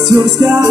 Cause your sky,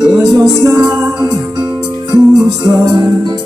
cause your sky full of stars.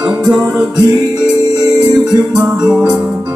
I'm gonna give you my heart.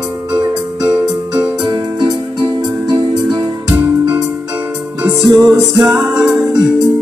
Cause your sky,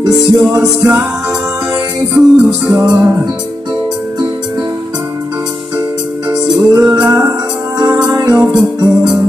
cause your sky full of stars. So the light of the world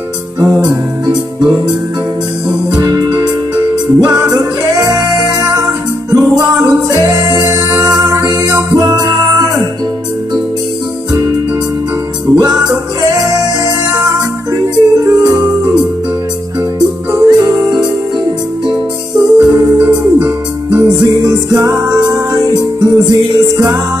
Who's in the sky, who's in the sky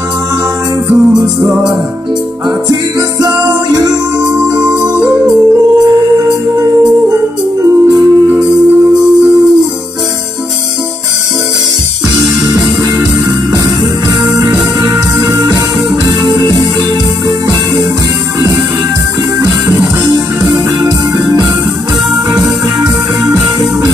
of stars I think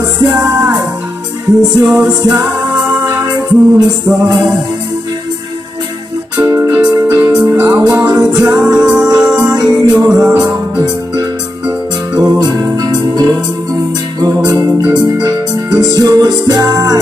your sky, it's your sky full of stars. I wanna die in your arms. Oh, oh, oh. It's your sky,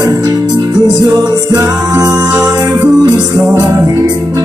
it's your sky full of stars.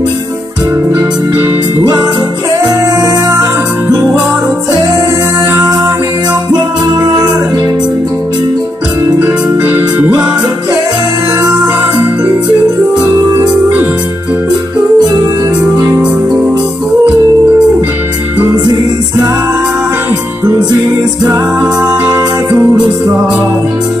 Cause in the sky, cause in